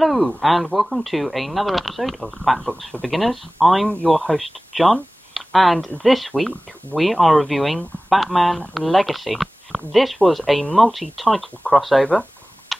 Hello, and welcome to another episode of Bat Books for Beginners. I'm your host, John, and this week we are reviewing Batman Legacy. This was a multi title crossover.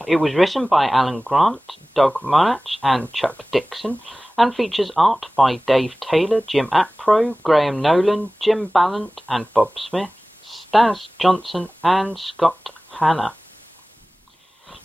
It was written by Alan Grant, Doug Moench, and Chuck Dixon, and features art by Dave Taylor, Jim Aparo, Graham Nolan, Jim Balent, and Bob Smith, Staz Johnson, and Scott Hanna.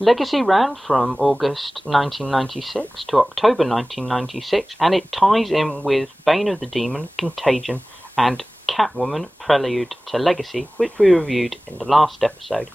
Legacy ran from August 1996 to October 1996, and it ties in with Bane of the Demon, Contagion, and Catwoman Prelude to Legacy, which we reviewed in the last episode.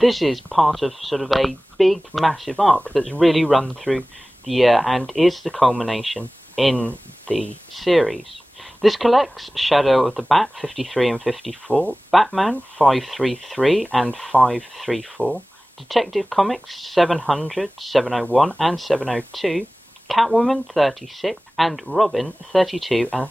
This is part of sort of a big, massive arc that's really run through the year and is the culmination in the series. This collects Shadow of the Bat 53 and 54, Batman 533 and 534, Detective Comics 700, 701, and 702, Catwoman 36, and Robin 32 and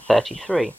33.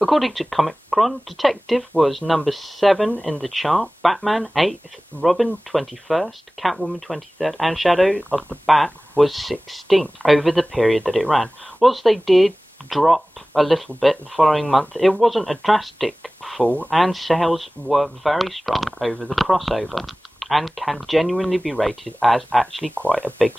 According to Comichron, Detective was number 7 in the chart, Batman 8th, Robin 21st, Catwoman 23rd, and Shadow of the Bat was 16th over the period that it ran. Whilst they did drop a little bit the following month, it wasn't a drastic fall, and sales were very strong over the crossover and can genuinely be rated as actually quite a big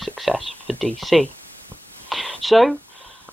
success for DC. So,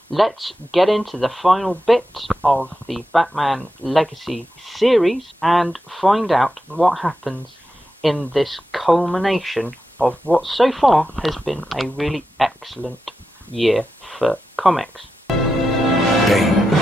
let's get into the final bit of the Batman Legacy series and find out what happens in this culmination of what so far has been a really excellent year for comics. Bane,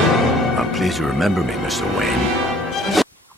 I'm pleased you remember me, Mr. Wayne.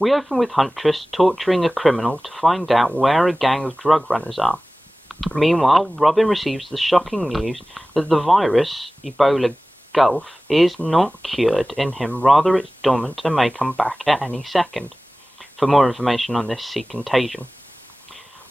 We open with Huntress torturing a criminal to find out where a gang of drug runners are. Meanwhile, Robin receives the shocking news that the virus, Ebola Gulf, is not cured in him, rather it's dormant and may come back at any second. For more information on this, see Contagion.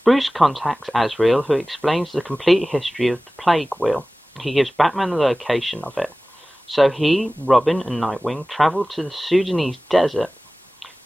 Bruce contacts Azrael, who explains the complete history of the Plague Wheel. He gives Batman the location of it. So he, Robin, and Nightwing travel to the Sudanese desert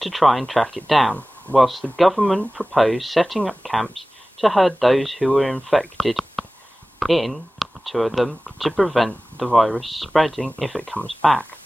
to try and track it down, whilst the government proposed setting up camps to herd those who were infected in to them to prevent the virus spreading if it comes back.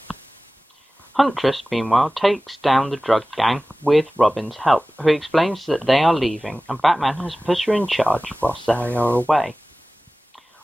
Huntress, meanwhile, takes down the drug gang with Robin's help, who explains that they are leaving and Batman has put her in charge whilst they are away.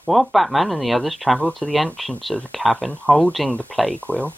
While Batman and the others travel to the entrance of the cavern holding the plague wheel,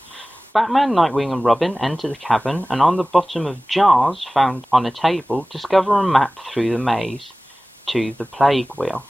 Batman, Nightwing and Robin enter the cavern and on the bottom of jars found on a table discover a map through the maze to the Plague Wheel.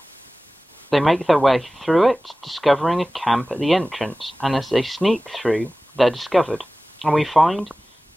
They make their way through it, discovering a camp at the entrance, and as they sneak through, they're discovered, and we find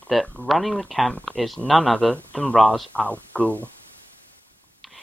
that running the camp is none other than Ra's al Ghul.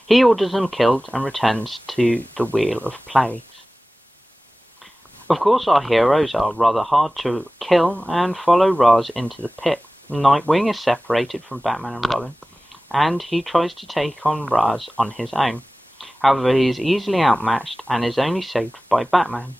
He orders them killed and returns to the Wheel of Plagues. Of course our heroes are rather hard to kill and follow Ra's into the pit. Nightwing is separated from Batman and Robin, and he tries to take on Ra's on his own. However, he is easily outmatched and is only saved by Batman.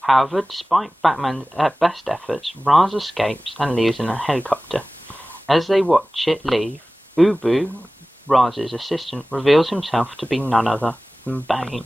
However, despite Batman's uh, best efforts, Ra's escapes and leaves in a helicopter. As they watch it leave, Ubu, Raz's assistant, reveals himself to be none other than Bane.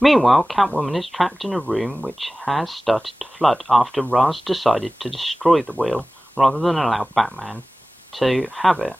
Meanwhile, Catwoman is trapped in a room which has started to flood after Ra's decided to destroy the wheel rather than allow Batman to have it.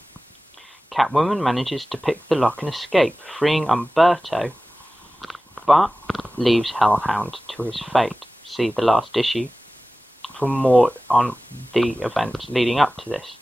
Catwoman manages to pick the lock and escape, freeing Umberto, but leaves Hellhound to his fate. See the last issue for more on the events leading up to this.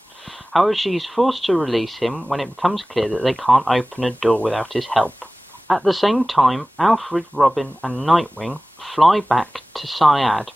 However, she is forced to release him when it becomes clear that they can't open a door without his help. At the same time, Alfred, Robin and Nightwing fly back to Syad,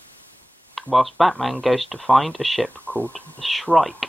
whilst Batman goes to find a ship called the Shrike.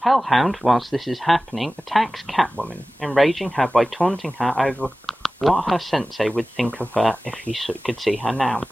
Hellhound, whilst this is happening, attacks Catwoman, enraging her by taunting her over what her sensei would think of her if he could see her now.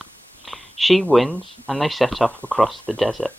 She wins, and they set off across the desert.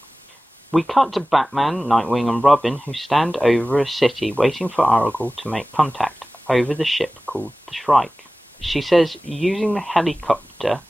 We cut to Batman, Nightwing, and Robin, who stand over a city waiting for Argyle to make contact over the ship called the Shrike. She says using the helicopter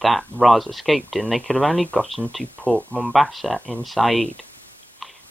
that Ra's escaped in, they could have only gotten to Port Mombasa in Said,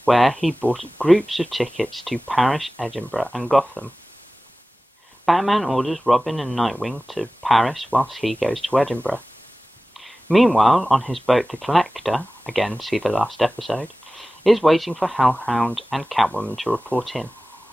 where he bought groups of tickets to Paris, Edinburgh, and Gotham. Batman orders Robin and Nightwing to Paris whilst he goes to Edinburgh. Meanwhile, on his boat the Collector, again see the last episode, is waiting for Hellhound and Catwoman to report in.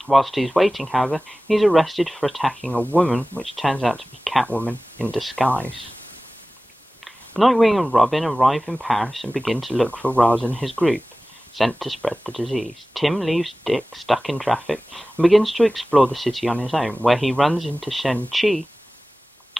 Whilst he's waiting, however, he's arrested for attacking a woman, which turns out to be Catwoman in disguise. Nightwing and Robin arrive in Paris and begin to look for Ra's and his group, sent to spread the disease. Tim leaves Dick stuck in traffic and begins to explore the city on his own, where he runs into Shen Chi,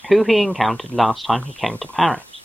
who he encountered last time he came to Paris.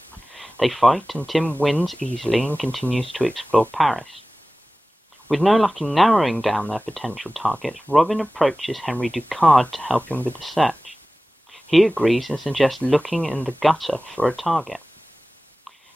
They fight and Tim wins easily and continues to explore Paris. With no luck in narrowing down their potential targets, Robin approaches Henry Ducard to help him with the search. He agrees and suggests looking in the gutter for a target.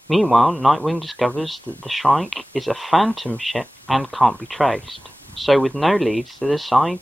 Meanwhile, Nightwing discovers that the Shrike is a phantom ship and can't be traced. So with no leads, they decide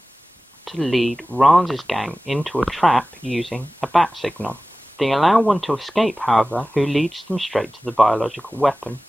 to lead Raz's gang into a trap using a bat signal. They allow one to escape, however, who leads them straight to the biological weapon,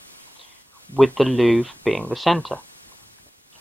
with the Louvre being the center.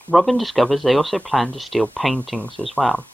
Robin discovers they also plan to steal paintings as well.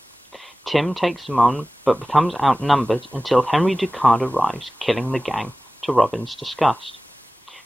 Tim takes them on, but becomes outnumbered until Henry Ducard arrives, killing the gang, to Robin's disgust.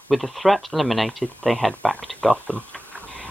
With the threat eliminated, they head back to Gotham.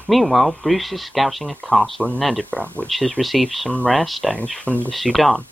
Meanwhile, Bruce is scouting a castle in Edinburgh, which has received some rare stones from the Sudan.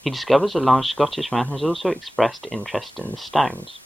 He discovers a large Scottish man has also expressed interest in the stones.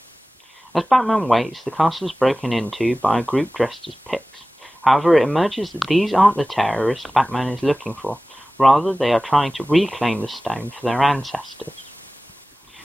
As Batman waits, the castle is broken into by a group dressed as Picts. However, it emerges that these aren't the terrorists Batman is looking for, rather they are trying to reclaim the stone for their ancestors.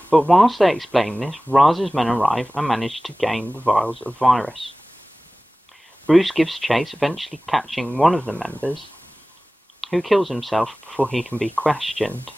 But whilst they explain this, Raz's men arrive and manage to gain the vials of virus. Bruce gives chase, eventually catching one of the members, who kills himself before he can be questioned.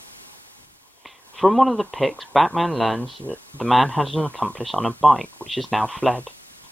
From one of the Picts, Batman learns that the man has an accomplice on a bike, which has now fled.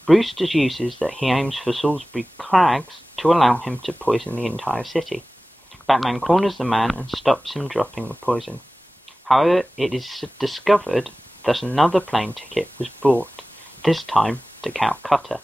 Bruce deduces that he aims for Salisbury Crags to allow him to poison the entire city. Batman corners the man and stops him dropping the poison. However, it is discovered that another plane ticket was bought, this time to Calcutta.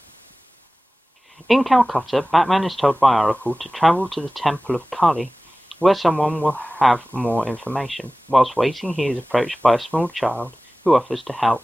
In Calcutta, Batman is told by Oracle to travel to the Temple of Kali where someone will have more information. Whilst waiting, he is approached by a small child who offers to help,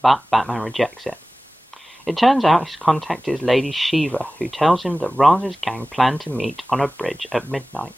but Batman rejects it. It turns out his contact is Lady Shiva, who tells him that Raz's gang plan to meet on a bridge at midnight.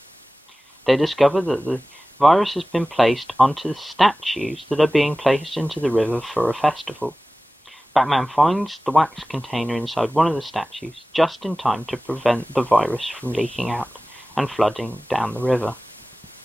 They discover that the virus has been placed onto the statues that are being placed into the river for a festival. Batman finds the wax container inside one of the statues just in time to prevent the virus from leaking out and flooding down the river.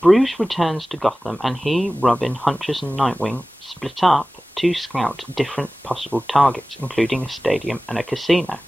Bruce returns to Gotham and he, Robin, Huntress and Nightwing split up to scout different possible targets, including a stadium and a casino.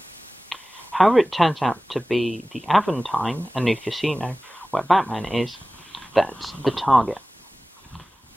However, it turns out to be the Aventine, a new casino, where Batman is, that's the target.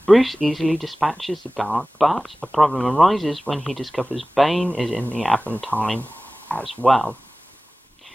Bruce easily dispatches the guard, but a problem arises when he discovers Bane is in the Aventine as well.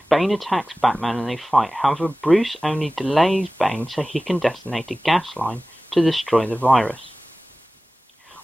Bane attacks Batman and they fight. However, Bruce only delays Bane so he can detonate a gas line to destroy the virus.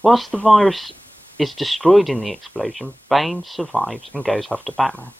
Whilst the virus is destroyed in the explosion, Bane survives and goes after Batman.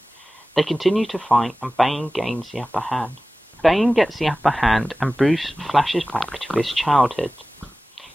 They continue to fight and Bane gains the upper hand. Bane gets the upper hand and Bruce flashes back to his childhood.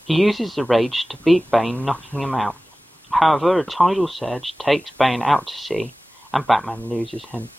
He uses the rage to beat Bane, knocking him out. However, a tidal surge takes Bane out to sea and Batman loses him.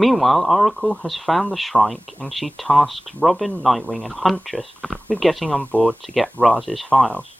Meanwhile, Oracle has found the Shrike and she tasks Robin, Nightwing and Huntress with getting on board to get Raz's files.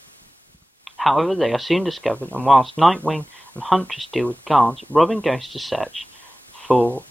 However, they are soon discovered and whilst Nightwing and Huntress deal with guards, Robin goes to search for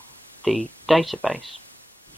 the database.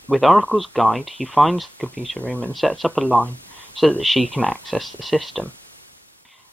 With Oracle's guide, he finds the computer room and sets up a line so that she can access the system.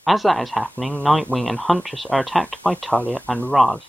As that is happening, Nightwing and Huntress are attacked by Talia and Ra's.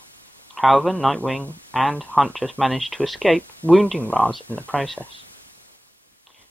However, Nightwing and Huntress manage to escape, wounding Ra's in the process.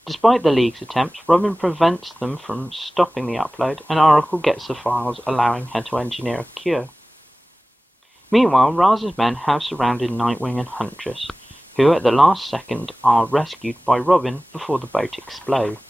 Despite the League's attempts, Robin prevents them from stopping the upload, and Oracle gets the files, allowing her to engineer a cure. Meanwhile, Raz's men have surrounded Nightwing and Huntress, who at the last second are rescued by Robin before the boat explodes.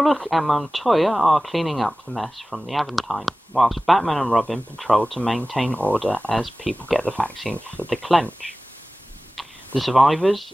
Bullock and Montoya are cleaning up the mess from the Aventine, whilst Batman and Robin patrol to maintain order as people get the vaccine for the clench. The survivors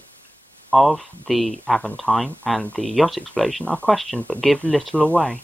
of the Aventine and the yacht explosion are questioned but give little away,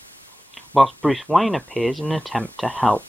whilst Bruce Wayne appears in an attempt to help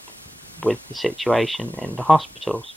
with the situation in the hospitals.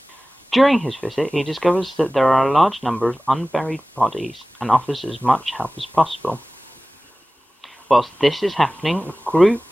During his visit, he discovers that there are a large number of unburied bodies and offers as much help as possible. Whilst this is happening, a group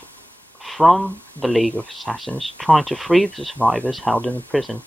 from the League of Assassins try to free the survivors held in the prison.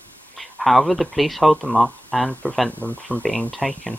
However, the police hold them off and prevent them from being taken.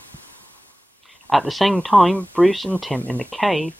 At the same time, Bruce and Tim in the cave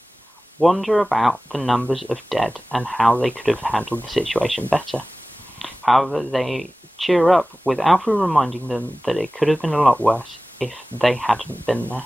wonder about the numbers of dead and how they could have handled the situation better. However, they cheer up with Alfred reminding them that it could have been a lot worse if they hadn't been there.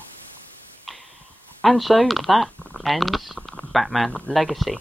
And so that ends Batman Legacy.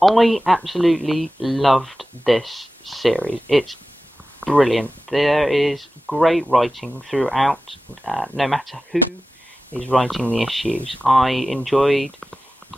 I absolutely loved this series. It's brilliant. There is great writing throughout, uh, no matter who is writing the issues. I enjoyed,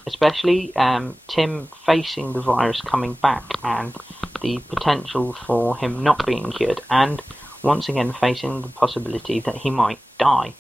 especially um, Tim facing the virus coming back and the potential for him not being cured, and once again facing the possibility that he might die.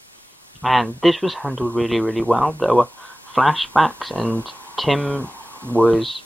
And this was handled really, really well. There were flashbacks, and Tim was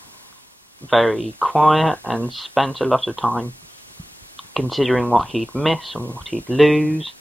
very quiet and spent a lot of time considering what he'd miss and what he'd lose.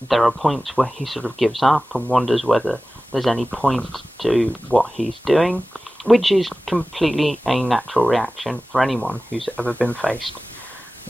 There are points where he sort of gives up and wonders whether there's any point to what he's doing, which is completely a natural reaction for anyone who's ever been faced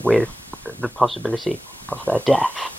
with the possibility of their death.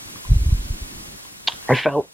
I felt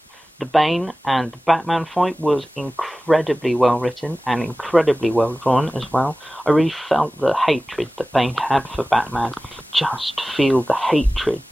the Bane and the Batman fight was incredibly well written and incredibly well drawn as well. I really felt the hatred that Bane had for Batman, just feel the hatred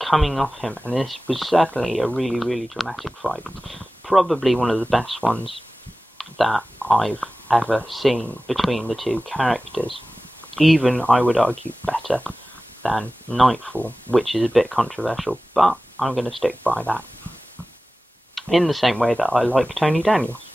coming off him, and this was certainly a really, really dramatic fight. Probably one of the best ones that I've ever seen between the two characters. Even, I would argue, better than Knightfall, which is a bit controversial, but I'm going to stick by that in the same way that I like Tony Daniels,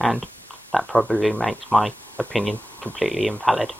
and that probably makes my opinion completely invalid.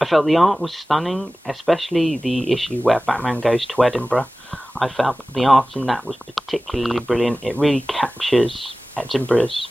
I felt the art was stunning, especially the issue where Batman goes to Edinburgh. I felt the art in that was particularly brilliant. It really captures Edinburgh's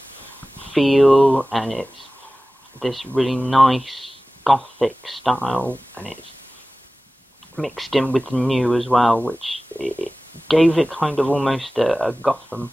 feel, and it's this really nice gothic style, and it's mixed in with the new as well, which gave it kind of almost a, a Gotham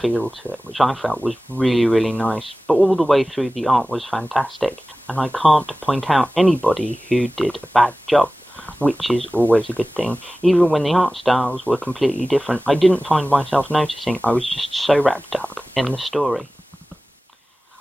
feel to it, which I felt was really, really nice. But all the way through, the art was fantastic, and I can't point out anybody who did a bad job, which is always a good thing. Even when the art styles were completely different, I didn't find myself noticing, I was just so wrapped up in the story.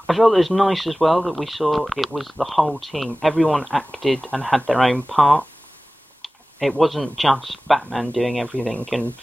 I felt it was nice as well that we saw it was the whole team. Everyone acted and had their own part, it wasn't just Batman doing everything and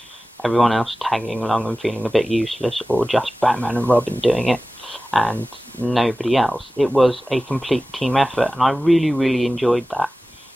everyone else tagging along and feeling a bit useless, or just Batman and Robin doing it and nobody else. It was a complete team effort, and I really, really enjoyed that.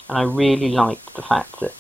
And I really liked the fact that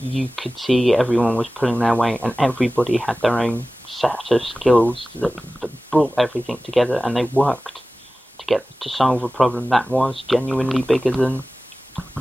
you could see everyone was pulling their weight, and everybody had their own set of skills that, that brought everything together, and they worked together to solve a problem that was genuinely bigger than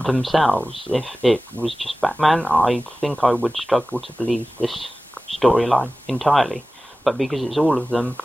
themselves. If it was just Batman, I think I would struggle to believe this storyline entirely. But because it's all of them,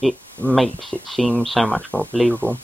it makes it seem so much more believable.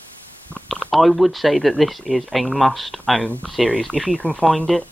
I would say that this is a must own series. If you can find it,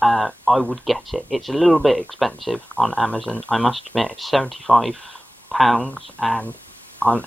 uh, I would get it. It's a little bit expensive on Amazon, I must admit, it's £75 and on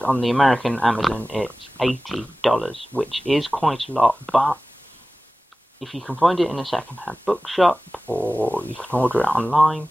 on the American Amazon it's eighty dollars, which is quite a lot. But if you can find it in a second-hand bookshop or you can order it online,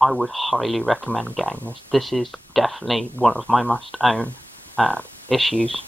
I would highly recommend getting this. This is definitely one of my must-own uh, issues.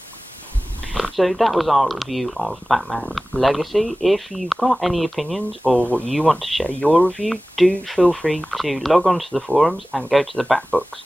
So that was our review of Batman Legacy. If you've got any opinions or you want to share your review, do feel free to log on to the forums and go to the Bat Books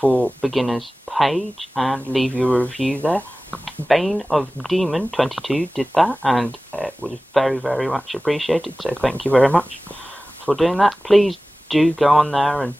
for beginners page and leave your review there. Bane of Demon 22 did that and it was very very much appreciated so thank you very much for doing that. Please do go on there and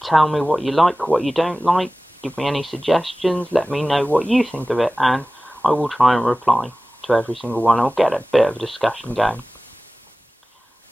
tell me what you like, what you don't like, give me any suggestions, let me know what you think of it and I will try and reply to every single one. I'll get a bit of a discussion going.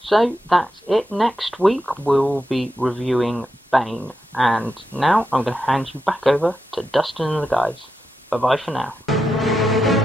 So that's it. Next week we'll be reviewing Bane. And now I'm going to hand you back over to Dustin and the guys. Bye bye for now.